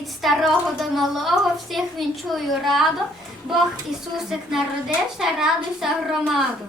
від старого до малого, всіх він чую радо. Бог Ісусик народився, радуйся громаду.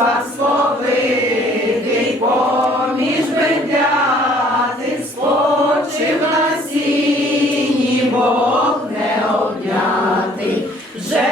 благословити, поміж бедяти, спочив сіні, Бог не обнятий, вже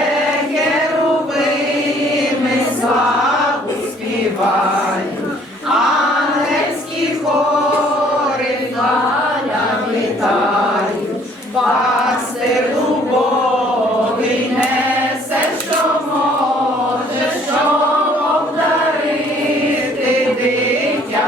керувими славу співають, ангельські хори, даля вітають, пастиру Бог.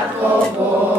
Твого.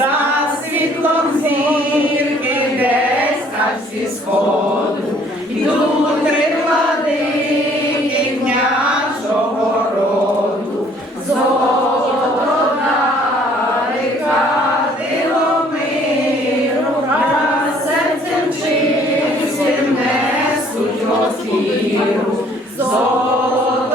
За світлом зірки десь аж зі сходу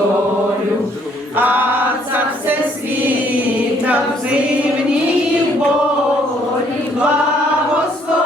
долю. А цар все світа в зимній волі благословить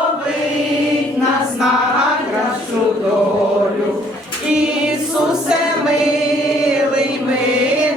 нас на кращу долю. Ісусе милий, ми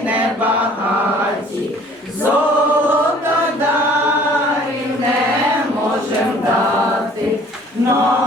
небагаті, золота дарів не можем дати, но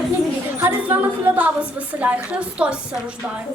ночі безпечні, мирні з вами хляда вас веселяє, Христос рождає.